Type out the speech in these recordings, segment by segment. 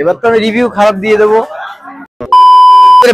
এবার তো আমি রিভিউ খারাপ দিয়ে দেবো।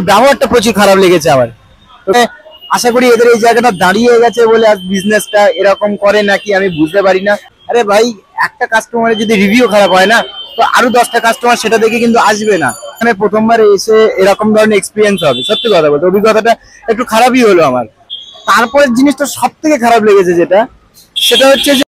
ব্যবহারটা প্রচুর খারাপ লেগেছে আমার আশা করি এদের এই জায়গাটা দাঁড়িয়ে গেছে বলে আজ বিজনেসটা এরকম করে নাকি আমি বুঝতে পারি না। আরে ভাই, একটা কাস্টমারের যদি রিভিউ খারাপ হয় না, তো আরও দশটা কাস্টমার সেটা দেখে কিন্তু আসবে না। এখানে প্রথমবার এসে এরকম ধরনের এক্সপিরিয়েন্স হবে, সত্যি কথা বলতে। অভিজ্ঞতাটা একটু খারাপই হলো আমার। তারপরের জিনিসটা সব থেকে খারাপ লেগেছে যেটা, সেটা হচ্ছে যে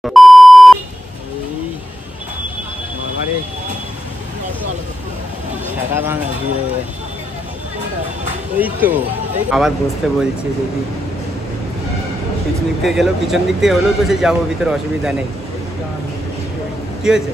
এই তো আবার বসতে বলছে দেখি পিছন দিক থেকে গেলেও পিছন দিক থেকে হলেও তো সে যাব ভিতরে অসুবিধা নেই। কি হয়েছে?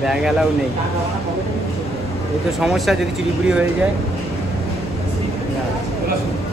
ব্যাগ অ্যালাউ নেই। এই তো সমস্যা যদি চুরিপুরি হয়ে যায়।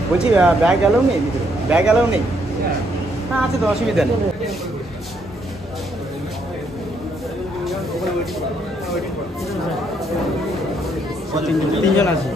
বলছি ব্যাগ অ্যালাউ নেই ভিতরে ব্যাগ অ্যালাউ নেই? হ্যাঁ আছে তো অসুবিধা নেই। তিনজন আছে।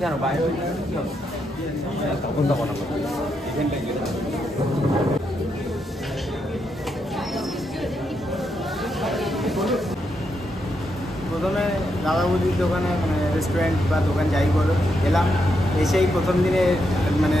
কেন বাইরে তখন প্রথমে দোকানে মানে রেস্টুরেন্ট বা দোকান যাই বলো, এলাম। এসেই প্রথম দিনে মানে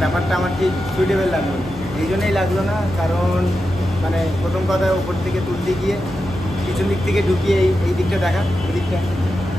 ব্যাপারটা আমার ঠিক সুইটেবল লাগল এই জন্যই লাগল না কারণ মানে প্রথম কথা ওপর থেকে তুলতে গিয়ে পিছন দিক থেকে ঢুকিয়ে এই এই দিকটা দেখা ওই দিকটা।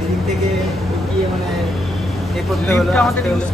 এই দিক থেকে ঢুকিয়ে মানে এ করতে হলো আমাদের। ইউজ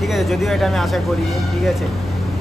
ঠিক আছে যদিও এটা আমি আশা করি ঠিক আছে।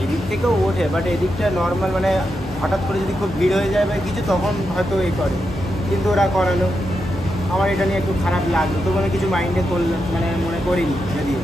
এদিক থেকেও ওঠে বাট এদিকটা নর্মাল মানে হঠাৎ করে যদি খুব ভিড় হয়ে যায় বা কিছু তখন হয়তো এই করে। কিন্তু ওরা করালো। আমার এটা নিয়ে একটু খারাপ লাগল তো মানে কিছু মাইন্ডে করলাম মানে মনে করিনি যদিও।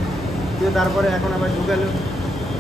কিন্তু তারপরে এখন আবার ঢুকালো।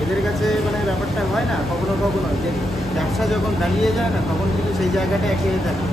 এদের কাছে মানে ব্যাপারটা হয় না, কখনো কখনো যে ব্যবসা যখন দাঁড়িয়ে যায় না, তখন কিন্তু সেই জায়গাটা একে থাকে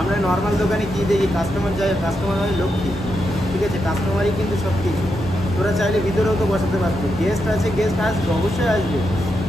আমরা নর্মাল দোকানে কী দেখি? কাস্টমার যায় কাস্টমার হয় লক্ষ্মী ঠিক আছে কাস্টমারই কিন্তু সব কিছু তোরা চাইলে ভিতরেও তো বসাতে পারতো গেস্ট আছে গেস্ট আসবে, অবশ্যই আসবে।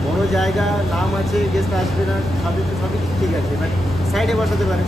বড় জায়গা, নাম আছে গেস্ট আসবে না, সবই তো সবই ঠিক আছে বাট সাইডে বসাতে পারে।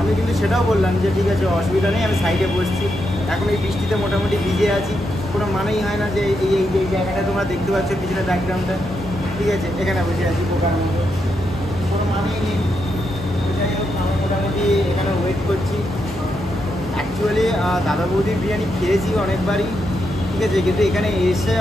আমি কিন্তু সেটাও বললাম যে, ঠিক আছে, অসুবিধা নেই, আমি সাইডে বসছি। এখন এই বৃষ্টিতে মোটামুটি ভিজে আছি। কোনো মানেই হয় না যে এই এই জায়গাটা তোমরা দেখতে পাচ্ছ পিছনে ব্যাকগ্রাউন্ডটা ঠিক আছে, এখানে বসে আছি পোকার মতো। কোনো মানেই নেই। যাই হোক মোটামুটি এখানে ওয়েট করছি। অ্যাকচুয়ালি দাদা বৌদির বিরিয়ানি খেয়েছি অনেকবারই। ঠিক আছে, কিন্তু এখানে এসে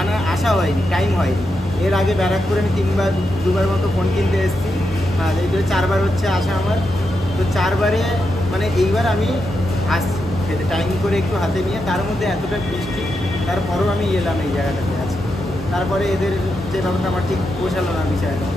আনা, আসা হয়নি টাইম হয়নি। এর আগে ব্যারাকপুরে আমি তিনবার, দুবার মতো ফোন কিনতে এসেছি। আর এই যে চারবার হচ্ছে আসা আমার। তো চারবারে মানে এইবার আমি আসছি। খেতে টাইম করে একটু হাতে নিয়ে, তার মধ্যে এতটা বৃষ্টি তারপরেও আমি এলাম এই জায়গাটাতে। তারপরে এদের যে ব্যাপারটা আমার ঠিক পোষালো না বিষয়টা।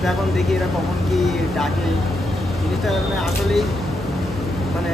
তো এখন দেখি এরা কখন কি ডাকে। জিনিসটা মানে আসলেই মানে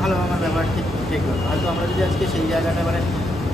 ভালো আমার ব্যাপার ঠিক ঠিক হয়তো আমরা যদি আজকে সেই জায়গাটা মানে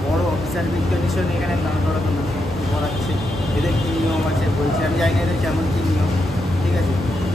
বড় অফিসার বিজ্ঞানীশন এখানে দাঁড় করাতো না করাচ্ছে এদের কী নিয়ম আছে? বলছে, আমি জানি না এদের কেমন কী নিয়ম। ঠিক আছে?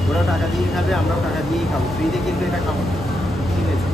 ওরাও টাকা দিয়ে খাবে, আমরাও টাকা দিয়েই খাব। ফ্রিতে কিন্তু এটা খাব ঠিক আছে?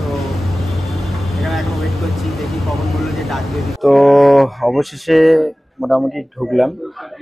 তো তো অবশেষে মোটামুটি ঢুকলাম।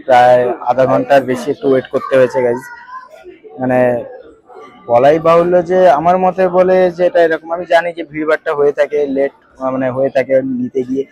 প্রায় আধা ঘণ্টার বেশি একটু ওয়েট করতে হয়েছে গাইজ মানে বলাই বাহুল্য যে আমার মতে বলে যে এটা এরকম, আমি জানি যে ভিড়ভাড়টা হয়ে থাকে লেট মানে হয়ে থাকে নিতে গিয়ে।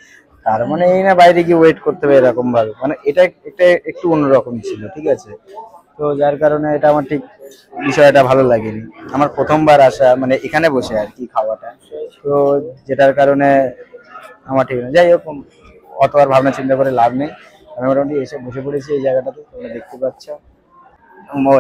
তার মানে এই না বাইরে গিয়ে ওয়েট করতে হবে এরকম ভাবে মানে এটা এটা একটু অন্যরকম ছিল, ঠিক আছে? তো যার কারণে এটা আমার ঠিক বিষয়টা ভালো লাগেনি। আমার প্রথমবার আসা মানে এখানে বসে আর কি খাওয়াটা। তো যেটার কারণে আমার ঠিক না। যাই হোক, অত আর ভাবনা চিন্তা করে লাভ নেই। আমি মোটামুটি এসে বসে পড়েছি এই জায়গাটাতে, তোমরা দেখতে পাচ্ছ।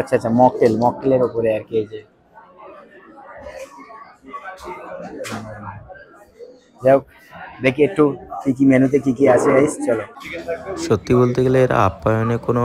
আচ্ছা আচ্ছা মকটেল, মকটেলের ওপরে আর কি এই যে। যাই হোক, দেখি একটু কি কি মেনুতে কি কি আছে চলো। সত্যি বলতে গেলে এরা আপ্যায়নে কোনো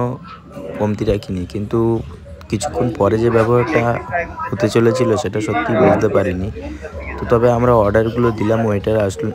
কমতি রাখিনি কিন্তু কিছুক্ষণ পরে যে ব্যবহারটা হতে চলেছিল সেটা সত্যি বুঝতে পারিনি। তো তবে আমরা অর্ডারগুলো দিলাম ওয়েটার আসলো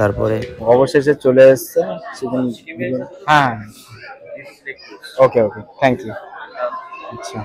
তারপরে অবশেষে চলে এসছে। হ্যাঁ। ওকে ওকে থ্যাংক ইউ আচ্ছা।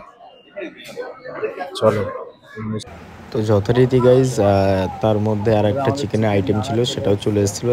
চলো। তো যথারীতি গাইজ তার মধ্যে আর একটা চিকেনের আইটেম ছিল সেটাও চলে এসেছিল।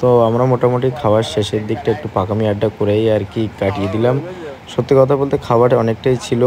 তো আমরা মোটামুটি খাওয়ার শেষের দিকটা একটু পাকামি আড্ডা করেই আর কি কাটিয়ে দিলাম। সত্যি কথা বলতে খাবারটা অনেকটাই ছিল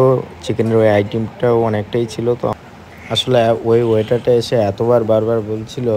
চিকেনের ওই আইটেমটাও অনেকটাই ছিল, তো আসলে ওই ওয়েটারটা এসে এতবার, বারবার বলছিল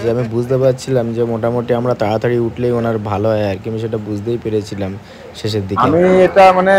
যে আমি বুঝতে পারছিলাম যে মোটামুটি আমরা তাড়াতাড়ি উঠলেই ওনার ভালো হয় আর কি, আমি সেটা বুঝতেই পেরেছিলাম শেষের দিকে। আমি এটা মানে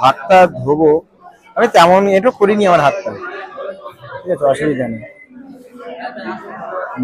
হাতটা ধোবো, আমি তেমন এটা করিনি আমার হাতটা। ঠিক আছে, অসুবিধা নেই।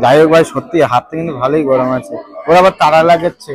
যাই হোক ভাই, সত্যি হাতটা কিন্তু ভালোই গরম আছে। ওর আবার তাড়া লাগাচ্ছে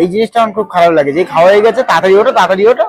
এই জিনিসটা আমার খুব খারাপ লাগে। যে খাওয়া হয়ে গেছে, তাড়াতাড়ি ওটা তাড়াতাড়ি ওটা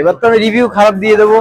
এবার তো আমি রিভিউ খারাপ দিয়ে দেবো।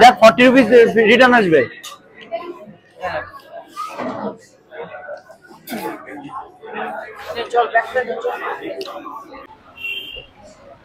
দেখ ফর্টি রুপিস রিটার্ন আসবে।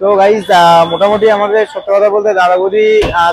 তো গাইজ মোটামুটি আমাদের সত্য কথা বলতে দাদা বৌদি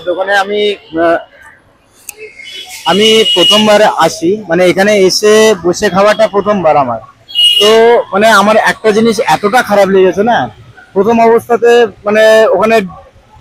দোকানে আমি আমি প্রথমবার আসি। মানে এখানে এসে বসে খাওয়াটা প্রথমবার আমার। তো মানে আমার একটা জিনিস এতটা খারাপ লেগেছে না, প্রথম অবস্থাতে মানে ওখানে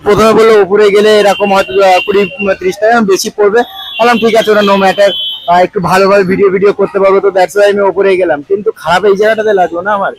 প্রথমে বলল উপরে গেলে এরকম হয়তো কুড়ি, ত্রিশ টাকা বেশি পড়বে। বললাম, ঠিক আছে, ওটা নো ম্যাটার একটু ভালোভাবে ভিডিও ভিডিও করতে পারব। তো দ্যাটস আমি উপরে গেলাম। কিন্তু খারাপ এই জায়গাটাতে লাগল না আমার।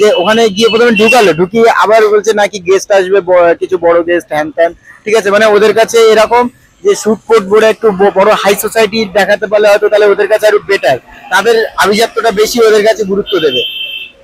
যে ওখানে গিয়ে প্রথমে ঢুকালো, ঢুকিয়ে আবার বলছে নাকি গেস্ট আসবে কিছু বড় গেস্ট হ্যান ত্যান। ঠিক আছে মানে ওদের কাছে এরকম যে শুট কোট বলে একটু বড় হাই সোসাইটি দেখাতে পারলে হয়তো তাহলে ওদের কাছে আরও বেটার তাদের আভিজাত্যটা বেশি ওদের কাছে গুরুত্ব দেবে।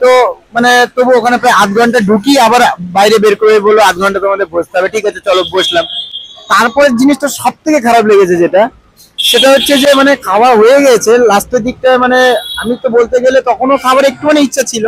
তো মানে তবু ওখানে প্রায় আধ ঘণ্টা ঢুকি আবার বাইরে বের করে বলল, আধ ঘণ্টা তোমাদের বসতে হবে। ঠিক আছে, চলো বসলাম। তারপরে জিনিসটা সব থেকে খারাপ লেগেছে যেটা, সেটা হচ্ছে যে মানে খাওয়া হয়ে গেছে। লাস্টের দিকটা মানে আমি তো বলতে গেলে তখনও খাবার একটুখানি ইচ্ছা ছিল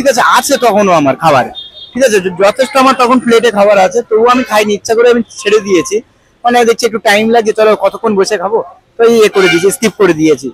ঠিক আছে আছে তখনও আমার খাবার। ঠিক আছে যথেষ্ট আমার তখন প্লেটে খাবার আছে, তবুও আমি খাইনি, ইচ্ছা করে আমি ছেড়ে দিয়েছি। মানে দেখছি একটু টাইম লাগে চলো কতক্ষণ বসে খাব? তো এই করে দিয়েছি স্কিপ করে দিয়েছি।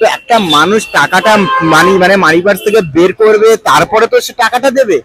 তো একটা মানুষ টাকাটা মানি মানে মানি পার্স থেকে বের করবে, তারপরে তো সে টাকাটা দেবে।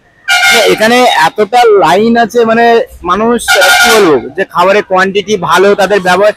মানে এখানে এতটা লাইন আছে মানে মানুষ কি বলব? যে খাবারের কোয়ান্টিটি ভালো, তাদের ব্যবহার,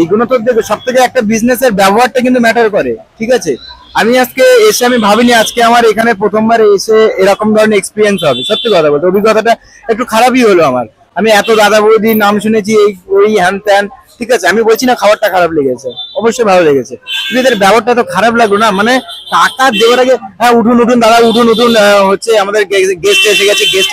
এইগুলো তো দেখবে সব থেকে একটা বিজনেসের ব্যবহারটা কিন্তু ম্যাটার করে, ঠিক আছে? আমি আজকে এসে আমি ভাবিনি আজকে আমার এখানে প্রথমবার এসে এরকম ধরনের এক্সপিরিয়েন্স হবে। সত্যি কথা বলতে, অভিজ্ঞতাটা একটু খারাপই হলো আমার। আমি এত দাদা বৌদির নাম শুনেছি, এই, ওই, হ্যান ত্যান, ঠিক আছে? আমি বলছি না খাবারটা খারাপ লেগেছে, অবশ্যই ভালো লেগেছে। কিন্তু এদের ব্যবহারটা তো খারাপ লাগল না মানে টাকা দেওয়ার আগে হ্যাঁ উঠুন উঠুন, দাদা, উঠুন উঠুন হচ্ছে আমাদের গেস্ট এসে গেছে গেস্ট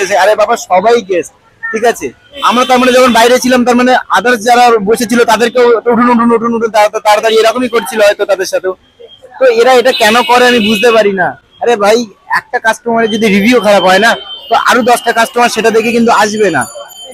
এসে, আরে বাবা, সবাই গেস্ট ঠিক আছে? আমরা তার মানে যখন বাইরে ছিলাম, তার মানে আদার্স যারা বসেছিল, তাদেরকেও উঠুন উঠুন উঠুন উঠুন তাড়াতাড়ি এরকমই করছিল হয়তো তাদের সাথেও। তো এরা এটা কেন করে আমি বুঝতে পারি না। আরে ভাই, একটা কাস্টমারের যদি রিভিউ খারাপ হয় না, তো আরও দশটা কাস্টমার সেটা দেখে কিন্তু আসবে না।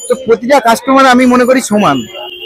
তো প্রতিটা কাস্টমার আমি মনে করি সমান,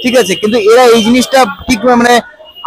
ঠিক আছে? কিন্তু এরা এই জিনিসটা ঠিক মানে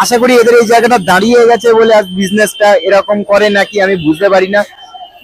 আশা করি এদের এই জায়গাটা দাঁড়িয়ে গেছে বলে আজ বিজনেসটা এরকম করে নাকি আমি বুঝতে পারি না।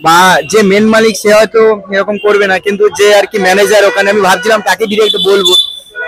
বা যে মেন মালিক, সে হয়তো এরকম করবে না, কিন্তু যে আর কি ম্যানেজার ওখানে, আমি ভাবছিলাম তাকে ডিরেক্ট বলব।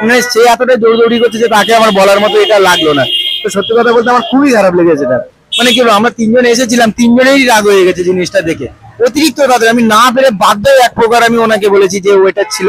মানে সে এতটাই দৌড়দৌড়ি করছে যে তাকে আমার বলার মতো এটা লাগল না। তো সত্যি কথা বলতে আমার খুবই খারাপ লেগেছে এটা। মানে কি আমরা তিনজন এসেছিলাম, তিনজনেরই রাগ হয়ে গেছে জিনিসটা দেখে। অতিরিক্ত তাদের আমি না পেরে বাধ্য এক প্রকার আমি ওনাকে বলেছি যে ওয়েটার ছিল।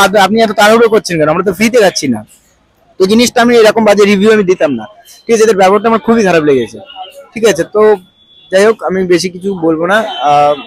বাধ্য আপনি এত তাড়াহুড়ো করছেন কেন? আমরা তো ফ্রিতে যাচ্ছি না। তো জিনিসটা আমি এরকম বাজে রিভিউ আমি দিতাম না। ঠিক আছে, এদের ব্যবহারটা আমার খুবই খারাপ লেগেছে। ঠিক আছে, তো যাই হোক, আমি বেশি কিছু বলব না।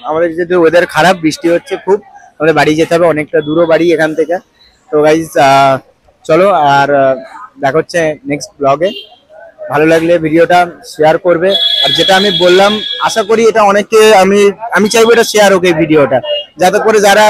আমাদের যেহেতু ওয়েদার খারাপ, বৃষ্টি হচ্ছে খুব, আমাদের বাড়ি যেতে হবে, অনেকটা দূরও বাড়ি এখান থেকে। তো গাইজ চলো, আর দেখা হচ্ছে নেক্সট ব্লগে ভালো লাগলে ভিডিওটা শেয়ার করবে। আর যেটা আমি বললাম, আশা করি এটা অনেকে আমি আমি চাইব এটা শেয়ার হোক এই ভিডিওটা। যাতে করে যারা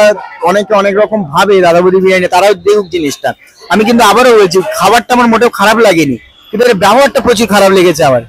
অনেকে অনেক রকম ভাবে দাদাবুদি বিরিয়ানি, তারাও দেখুক জিনিসটা। আমি কিন্তু আবারও বলছি, খাবারটা আমার মোটেও খারাপ লাগেনি, কিন্তু এর ব্যবহারটা প্রচুর খারাপ লেগেছে আমার।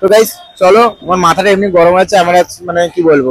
তো গাইস চলো, আমার মাথাটা এমনি গরম আছে, আমার মানে কি বলব?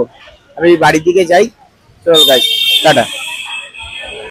আমি বাড়ির দিকে যাই। চলো গাইস টাটা।